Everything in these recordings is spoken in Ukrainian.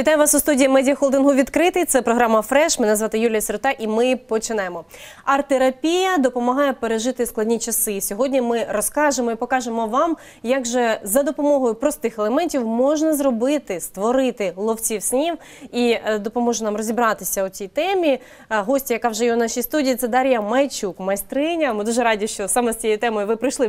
Вітаю вас у студії медіахолдингу відкритий. Це програма Фреш. Мене звати Юлія Сирота, і ми починаємо. Арт-терапія допомагає пережити складні часи. Сьогодні ми розкажемо і покажемо вам, як же за допомогою простих елементів можна зробити, створити ловців снів і е, допоможе нам розібратися у цій темі. Е, Гостя, яка вже є у нашій студії, це Дар'я Майчук, майстриня. Ми дуже раді, що саме з цією темою ви прийшли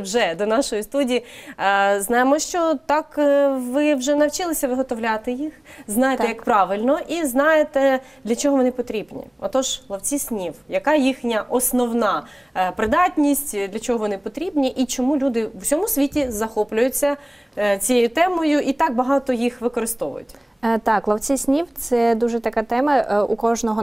вже до нашої студії. Е, Знаємо, що так ви вже навчилися виготовляти їх. Знаєте, Так. як правильно, і знаєте, для чого вони потрібні. Отож, ловці снів, яка їхня основна е, придатність, для чого вони потрібні, і чому люди в усьому світі захоплюються е, цією темою і так багато їх використовують. Е, Так, ловці снів це дуже така тема. У кожного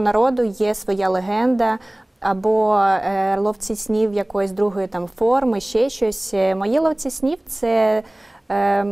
народу є своя легенда. Або е, ловці снів якоїсь другої там форми, ще щось. Мої ловці снів це, е,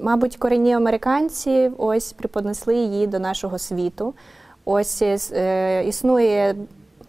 мабуть, корінні американці ось приподнесли її до нашого світу. Ось е, е, існує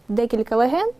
декілька легенд.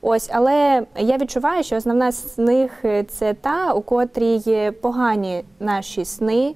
Ось, але я відчуваю, що основна з них е, це та, у котрій погані наші сни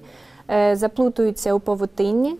е, заплутуються у павутинні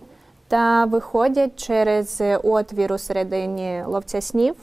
та виходять через е, отвір у середині ловця снів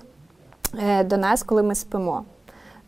е, до нас, коли ми спимо.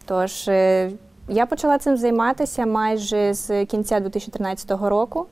Тож я почала цим займатися майже з кінця 2013 року.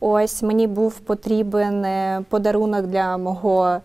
Ось мені був потрібен е, подарунок для мого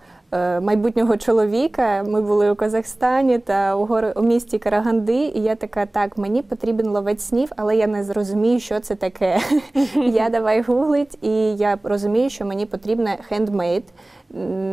майбутнього чоловіка. Ми були у Казахстані та у, гор... у місті Караганди. І я така, так, мені потрібен ловець снів, але я не зрозумію, що це таке. я давай гуглить, і я розумію, що мені потрібне хендмейд.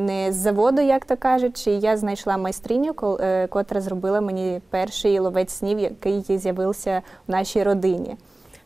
Не з заводу, як то кажуть, і я знайшла майстриню, е, котра зробила мені перший ловець снів, який з'явився в нашій родині.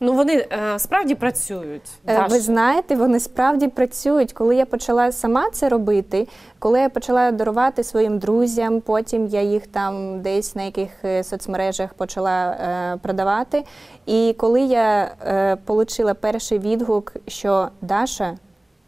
Ну вони е, справді працюють. Е, Ви знаєте, вони справді працюють. Коли я почала сама це робити, коли я почала дарувати своїм друзям, потім я їх там десь на яких е, соцмережах почала е, продавати. І коли я е, отримала перший відгук, що Даша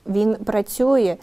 він працює.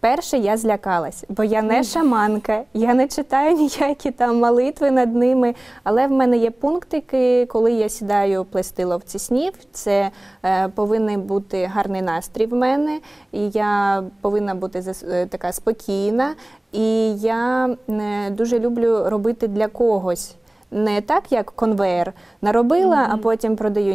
Перше я злякалась, бо я не шаманка, я не читаю ніякі там молитви над ними. Але в мене є пунктики, коли я сідаю плести ловці снів. Це е, повинен бути гарний настрій в мене, і я повинна бути е, така спокійна. І я е, дуже люблю робити для когось. Не так, як конвейер наробила, а потім продаю.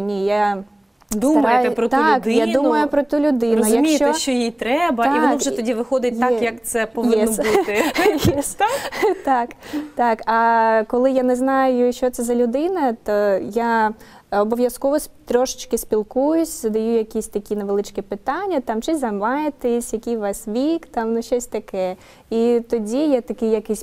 Ні, я Думаєте стараю- про ту так, людину. Я думаю про ту людину. Розумієте, Якщо... що їй треба, і воно вже тоді виходить так, як це повинно yes. бути. Yes. так, так. А коли я не знаю, що це за людина, то я обов'язково с- трошечки спілкуюсь, задаю якісь такі невеличкі питання, там чи займаєтесь, який у вас вік, там ну щось таке. І тоді я такий якийсь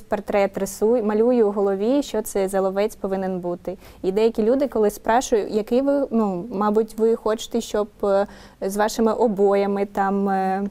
портрет рисую, малюю у голові, що це за ловець повинен бути. І деякі люди, коли спрашую, який ви, ну, мабуть, ви хочете, щоб е, з вашими обоями там. е,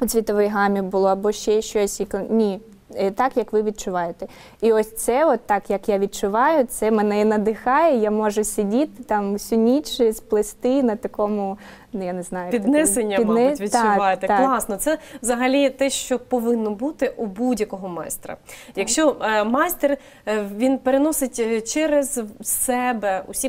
у цвітовій гамі було або ще щось. І Ні. Е, Так, як ви відчуваєте. І ось це, от так як я відчуваю, це мене надихає. Я можу сидіти там всю ніч сплести на такому, я не знаю, Піднесення, такому- мабуть, так, відчуваєте. так. Класно. Це взагалі те, що повинно бути у будь-якого майстра. Якщо е, майстер е, він переносить е, через себе усі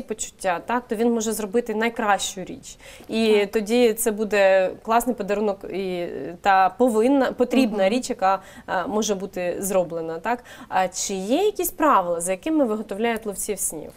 почуття, так то він може зробити найкращу річ. І тоді це буде класний подарунок і е, та повинна потрібна річ, яка е, може бути зроблена. Так а чи є якісь правила, за якими виготовляють ловців снів?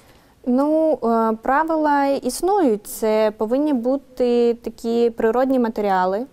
Ну, е, правила існують. Це повинні бути такі природні матеріали.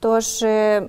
Тож е,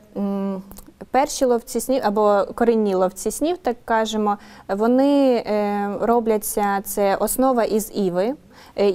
перші ловці снів або корінні ловці снів, так кажемо, вони е, робляться це основа із іви.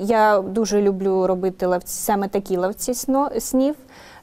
Я дуже люблю робити ловці, саме такі ловці снів.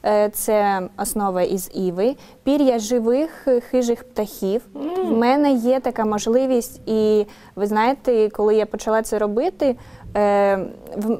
Е, Це основа із іви, пір'я живих е, хижих птахів. В мене є така можливість, і ви знаєте, коли я почала це робити, е,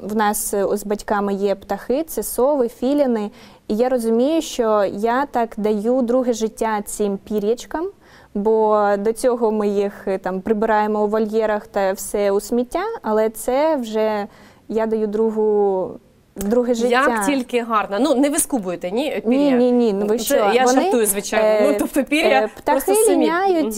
в, нас з батьками є птахи, це сови, філіни. І я розумію, що я так даю друге життя цим пір'ячкам, бо до цього ми їх там прибираємо у вольєрах та все у сміття, але це вже я даю другу друге життя. Як тільки гарно. Ну, не вискубуєте, ні? Пір'я? Ні, ні, ні. Ну ви Це що? Я Вони, жартую, звичайно. е, ну, тобто пір'я Е, Птахи просто самі. ліняють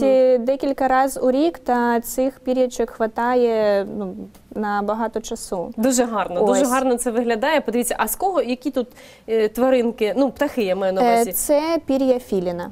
е, декілька разів у рік, та цих пір'ячок хватає ну, на багато часу. Дуже гарно, дуже гарно це виглядає. Подивіться, а з кого які тут е, тваринки, ну птахи я маю на Е, увазі. Це пір'я філіна.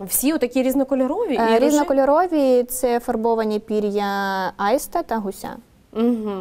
Всі такі різнокольорові Е, і Різнокольорові це фарбовані пір'я аїста та гуся. Угу.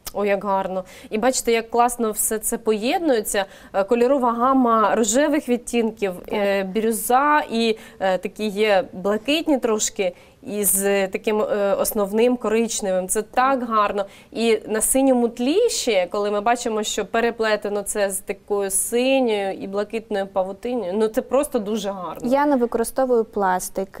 О, як гарно. І бачите, як класно все це поєднується. Е, Кольорова гама рожевих відтінків, е, бірюза і е, такі є блакитні трошки. Із таким основним коричневим. Це так гарно. І на синьому тлі ще, коли ми бачимо, що переплетено це з такою синьою і блакитною павутиною, ну це просто дуже гарно. Я не використовую пластик,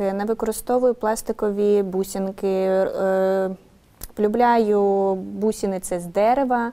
не використовую пластикові бусинки. Полюбляю бусини з дерева.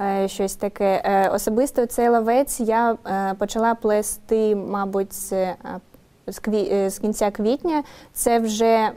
е, Щось таке. Е, Особисто цей лавець я е, почала плести, мабуть, з, кінця квітня. Це вже,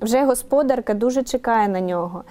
вже господарка дуже чекає на нього.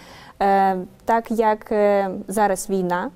Так як зараз війна,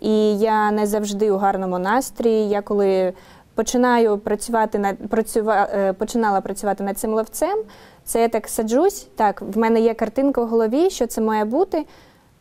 і я не завжди у гарному настрої. Я коли починаю працювати над працюва, е, починала працювати над цим ловцем, це я так саджусь. Так, в мене є картинка в голові, що це має бути.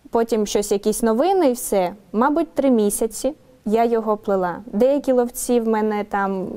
Потім щось, якісь новини, і все. Мабуть, три місяці я його плела. Деякі ловці в мене там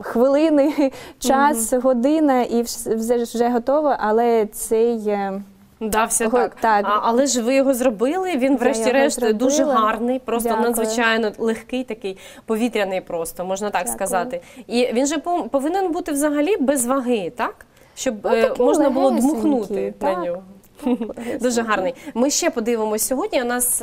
хвилини, час, година, і вс- вже, вже готово, але цей. е, Дався Го- так. так. А, але ж ви його зробили. Він, врешті-решт, дуже гарний, просто Дякую. надзвичайно легкий, такий повітряний, просто можна так Дякую. сказати. І він же пов- повинен бути взагалі без ваги, так? Щоб Ну, е, можна було дмухнути на нього. Дуже гарний. Ми ще подивимося сьогодні. У нас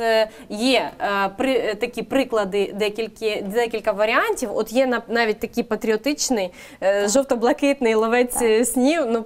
е, є е, при, е, такі приклади, декілька, декілька варіантів. От є навіть такий патріотичний, жовто-блакитний ловець снів. Ну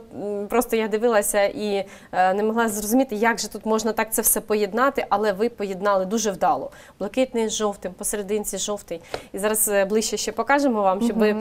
просто я дивилася і не могла зрозуміти, як же тут можна так це все поєднати, але ви поєднали дуже вдало. Блакитний з жовтим, посерединці жовтий. І зараз ближче ще покажемо вам, щоб ви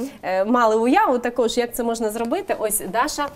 мали уяву також, як це можна зробити. Ось Даша,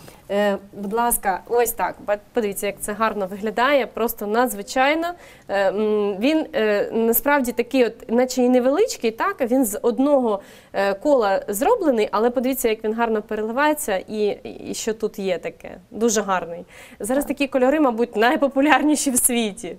будь ласка, ось так. Подивіться, як це гарно виглядає, просто надзвичайно. Е, Він е, насправді такий, от, наче і невеличкий, так він з одного е, кола зроблений, але подивіться, як він гарно переливається, і, і що тут є таке. Дуже гарний. Зараз такі кольори, мабуть, найпопулярніші в світі.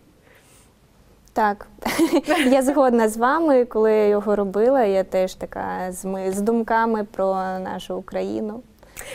Так, я згодна з вами, коли я його робила. Я теж така з, ми, з думками про нашу Україну.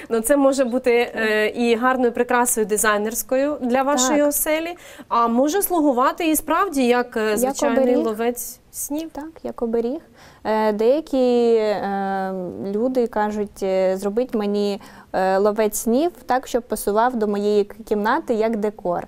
Ну, це може бути е, і гарною прикрасою дизайнерською для вашої Так. оселі, а може слугувати і справді як е, звичайний оберіг. ловець снів. Так, як оберіг. Е, Деякі е, люди кажуть, е, зробіть мені е, ловець снів так, щоб пасував до моєї к- кімнати як декор.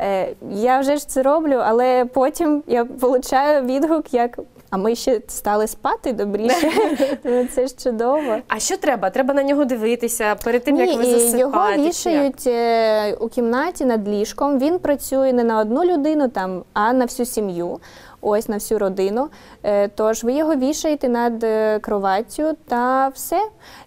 Е, Я вже ж це роблю, але потім я получаю відгук, як а ми ще стали спати добріше. Тому це ж чудово. А що треба? Треба на нього дивитися перед тим, як ви засипаєте. його чи як? вішають е, у кімнаті над ліжком. Він працює не на одну людину, там, а на всю сім'ю, ось на всю родину. Е, Тож ви його вішаєте над е, кроваттю та все.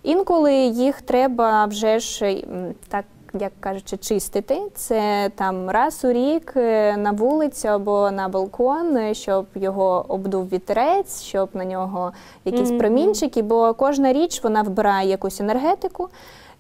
Інколи їх треба вже ж так. Як кажучи, чистити це там раз у рік е, на вулицю або на балкон, е, щоб його обдув вітерець, щоб на нього якісь промінчики, бо кожна річ вона вбирає якусь енергетику,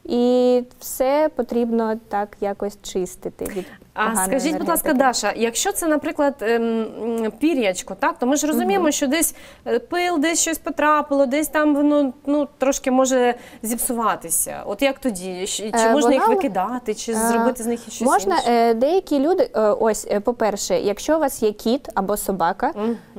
і все потрібно так якось чистити. Від А скажіть, будь ласка. Даша, якщо це, наприклад, ем, пір'ячко, так то ми ж розуміємо, що десь е, пил, десь щось потрапило, десь там воно ну трошки може зіпсуватися. От як тоді? Чи Е, можна їх викидати, чи Е, зробити з них щось Можна інше? е, деякі люди, е, ось, по-перше, якщо у вас є кіт або собака,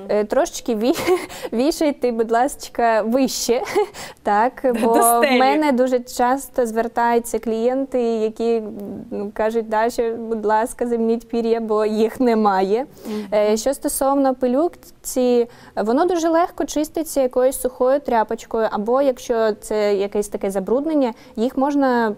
е, трошечки ві... вішайте, будь ласка, вище. Так, бо в мене дуже часто звертаються клієнти, які ну, кажуть, Даша, будь ласка, замініть пір'я, бо їх немає. Е, Що стосовно пилюкці, воно дуже легко чиститься якоюсь сухою тряпочкою, або якщо це якесь таке забруднення, їх можна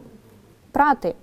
прати.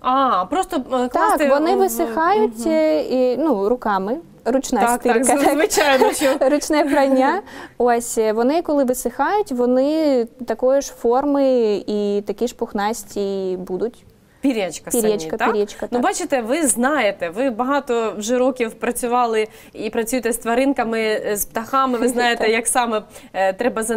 А, просто е, класти Так, вони висихають е, і, ну, руками. Ручна Так, стирка. так. звичайно, що Ручне прання. Ось вони, коли висихають, вони такої ж форми і такі ж пухнасті будуть. Пір'ячка, самі, так? пір'ячка, Ну, бачите, ви знаєте, ви багато вже років працювали і працюєте з тваринками, е, з птахами. Ви знаєте, як саме е, треба за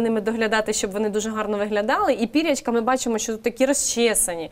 ними доглядати, щоб вони дуже гарно виглядали. І пір'ячка ми бачимо, що тут такі розчесані,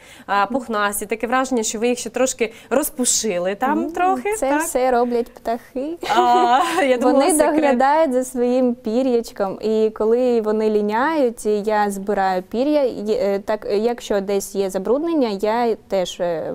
пухнасті, таке враження, що ви їх ще трошки розпушили там трохи. Це так? все роблять птахи. А, я думала, Вони секрет. доглядають за своїм пір'ячком, і коли вони ліняють, я збираю пір'я. Е, Так, якщо десь є забруднення, я теж е,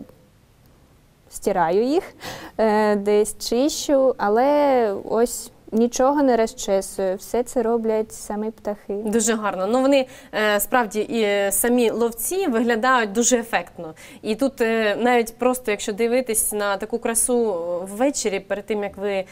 стираю їх, е, десь чищу, але ось нічого не розчесую. Все це роблять самі птахи. Дуже гарно. Ну вони е, справді і е, самі ловці виглядають дуже ефектно. І тут е, навіть просто, якщо дивитись на таку красу ввечері, перед тим як ви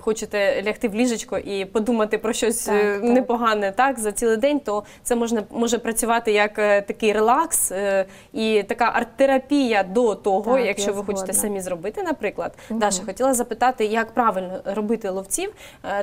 хочете лягти в ліжечко і подумати про щось Так, е, так. непогане так за цілий день, то це можна може працювати як такий релакс і така арт-терапія до того, Так, якщо ви хочете самі зробити. Наприклад, Даша хотіла запитати, як правильно робити ловців,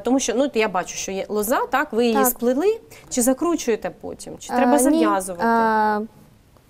тому що ну я бачу, що є лоза, так ви її Так. сплели, чи закручуєте потім, чи треба А, зав'язувати? А,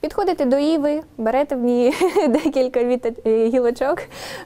Підходите до іви, берете в ній декілька е, гілочок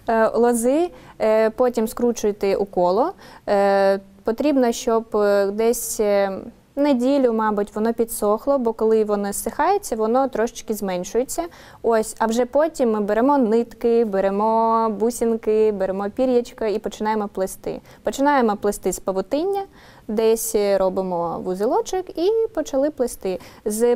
е, лози, е, потім скручуєте у коло. Е, Потрібно, щоб е, десь е, неділю, мабуть, воно підсохло, бо коли воно зсихається, воно трошечки зменшується. Ось, а вже потім ми беремо нитки, беремо бусинки, беремо пір'ячка і починаємо плести. Починаємо плести з павутиння, десь робимо вузелочок і почали плести. З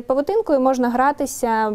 павутинкою можна гратися,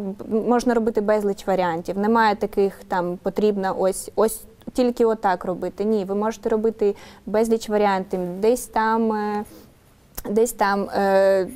можна робити безліч варіантів. Немає таких там потрібно ось ось. Тільки отак робити. Ні, ви можете робити безліч варіантів. Десь там, е, десь там е,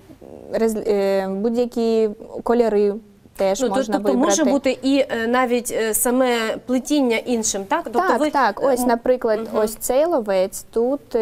е, будь-які кольори теж Ну, можна тобто вибрати. може бути і е, навіть е, саме плетіння іншим, так? Тобто так, ви, так. Ось, е, наприклад, мгм. ось цей ловець. Тут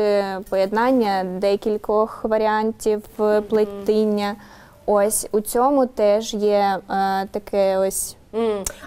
поєднання декількох варіантів плетіння. Ось у цьому теж є е, таке ось.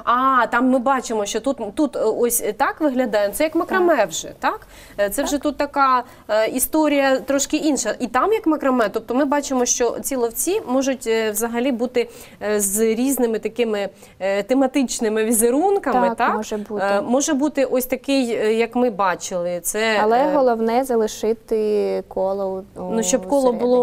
А, там ми бачимо, що тут, тут е, ось так виглядає. Це як макраме вже, так? Е, Це вже тут така е, історія трошки інша. І там як макраме. Тобто ми бачимо, що ці ловці можуть е, взагалі бути е, з різними такими е, тематичними візерунками. Так, Так, може бути. Е, Може бути ось такий, е, як ми бачили. Це, Але е, головне залишити коло. у- Ну, щоб коло було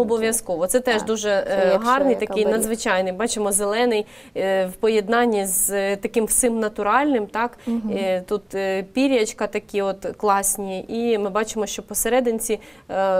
обов'язково. Це теж Так, дуже це е, гарний, такий оберіг. надзвичайний. Бачимо зелений е, в поєднанні з е, таким всім натуральним. Так Е, тут е, пір'ячка такі от класні, і ми бачимо, що посерединці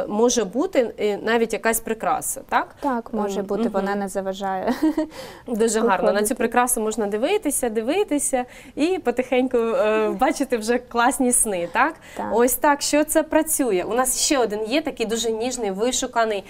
може бути навіть якась прикраса. Так Так, може бути, Мгм. вона не заважає. Дуже гарно. На цю прикрасу можна дивитися, дивитися і потихеньку бачити вже класні сни. Так? Так. ось так, що це працює. У нас ще один є такий дуже ніжний, вишуканий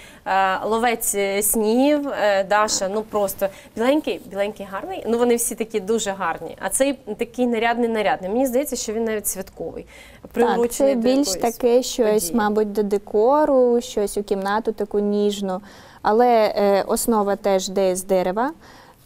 ловець снів. Даша, ну просто біленький, біленький, гарний. Ну вони всі такі дуже гарні. А цей такий нарядний, нарядний. Мені здається, що він навіть святковий. Так, це до більш таке щось, події. мабуть, до декору, щось у кімнату таку ніжну. Але е, основа теж де з дерева.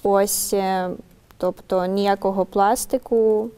Ось, е, тобто ніякого пластику.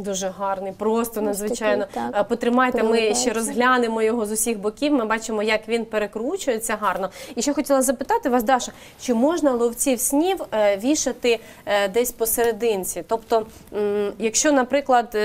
Дуже гарний, просто надзвичайно. так, Е, Потримайте, ми ще розглянемо його з усіх боків. Ми бачимо, як він перекручується гарно. І ще хотіла запитати вас, Даша, чи можна ловців снів е, вішати е, десь посерединці? Тобто, якщо, наприклад,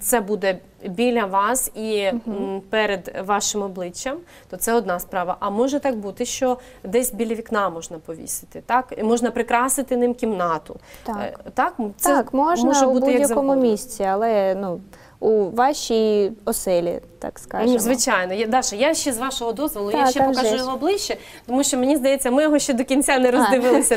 це буде біля вас і угу. перед вашим обличчям, то це одна справа. А може так бути, що десь біля вікна можна повісити, так? І можна прикрасити ним кімнату. Так. Е, так? Це так, можна може бути у будь-якому місці, але ну, у вашій оселі, так скажемо. Ну, звичайно, я, Даша, я ще з вашого дозволу, я Так, ще покажу вже ж. його ближче, тому що мені здається, ми його ще до кінця не роздивилися.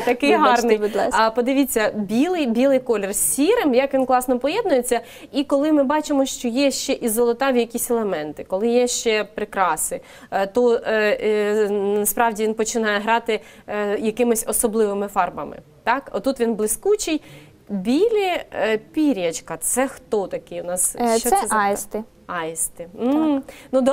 Такий вибачте, гарний. будь ласка. А подивіться, білий, білий колір з сірим, як він класно поєднується. І коли ми бачимо, що є ще і золотаві якісь елементи, коли є ще прикраси, е, то е, е, насправді він починає грати е, якимись особливими фарбами. Так, отут він блискучий. Білі е, пір'ячка, це хто такий у нас? Е, Що Це за аїсти. Аїсти. М. Ну до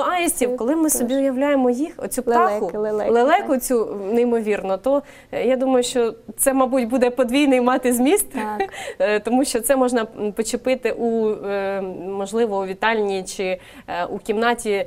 аїстів, коли ми собі уявляємо їх, оцю птаху, лелеки, лелеку так. цю неймовірно, то е, я думаю, що це, мабуть, буде подвійний мати зміст, Так. Е, тому що це можна почепити у е, можливо у вітальні чи у кімнаті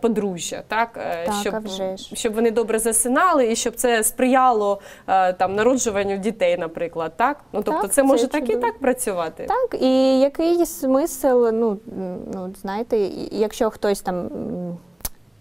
подружжя, так, Так, щоб, вже ж. щоб вони добре засинали і щоб це сприяло там народжуванню дітей, наприклад. Так, ну тобто, Так, це може це так і так працювати. Так, і який смисл, ну, ну знаєте, і- якщо хтось там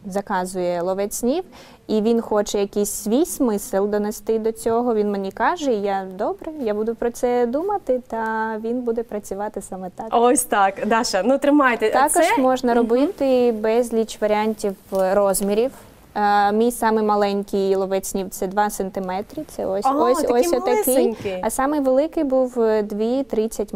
заказує ловець снів, і він хоче якийсь свій смисл донести до цього, він мені каже, і я добре, я буду про це думати, та він буде працювати саме так. Ось так, Даша. Ну тримайте. Також це можна робити безліч варіантів розмірів. Е, Мій самий маленький ловець снів це 2 см. Це ось А, ось такий ось отакий. А самий великий був е, 2,30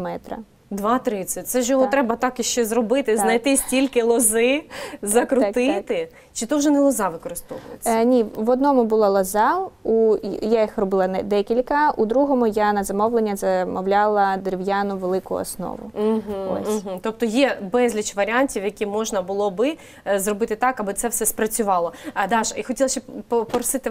метра. 2,30. Це ж його Так. треба так іще зробити, Так. знайти стільки лози, закрутити. Чи то вже не лоза використовується? Е, ні, в одному була лоза, у я їх робила декілька. У другому я на замовлення замовляла дерев'яну велику основу. Угу, Ось. угу. Тобто є безліч варіантів, які можна було би е, зробити так, аби це все спрацювало. А Даш, і хотіла ще попросити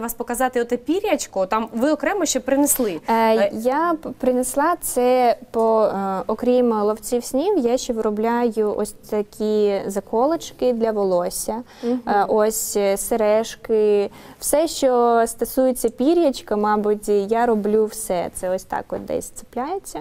вас показати оте пірячко. Там ви окремо ще принесли. Е, Е, я принесла це по е, окрім ловців снів. Я ще виробляю ось такі заколочки для волосся. угу. ось е, сережки, все, що стосується пір'ячка, мабуть, я роблю все. Це ось так от десь цепляється.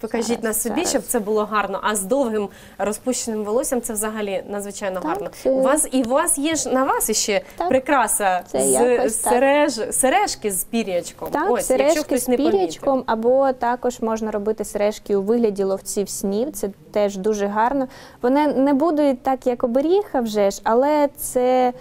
Покажіть Зараз, на собі, зараз. щоб це було гарно. А з довгим розпущеним волоссям це взагалі надзвичайно Так, гарно. це- У вас і у вас є ж на вас іще Так. прикраса Це з якось так. сереж, сережки з пір'ячком. Так, Ось, якщо хтось з пір'ячком, або також можна робити сережки у вигляді ловців снів. Це теж дуже гарно. Вони не будуть так, як оберіга вже ж, але це.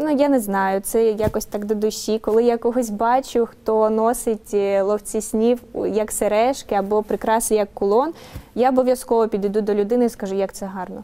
Ну, я не знаю, це якось так до душі. Коли я когось бачу, хто носить е, ловці снів як сережки або прикраси як кулон, я обов'язково підійду до людини і скажу, як це гарно.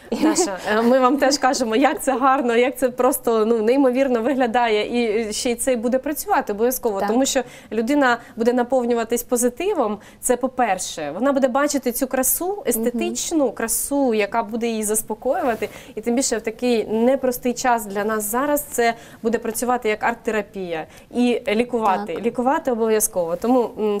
Даша, е, ми вам теж кажемо, як це гарно, як це просто ну неймовірно виглядає, і ще й це буде працювати обов'язково, тому що людина буде наповнюватись позитивом. Це по-перше, вона буде бачити цю красу, естетичну красу, яка буде її заспокоювати. І тим більше в такий непростий час для нас зараз це буде працювати як арт-терапія і лікувати. Так. Лікувати обов'язково. Тому м,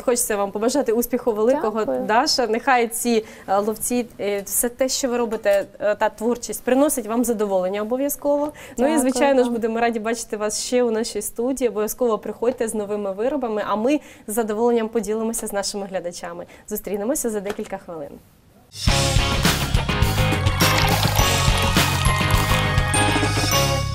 хочеться вам побажати успіху великого. Дякую. Даша, нехай ці е, ловці, е, все те, що ви робите, е, та творчість приносить вам задоволення обов'язково. Ну і звичайно ж будемо раді бачити вас ще у нашій студії. Обов'язково приходьте з новими виробами. А ми з задоволенням поділимося з нашими глядачами. Зустрінемося за декілька хвилин.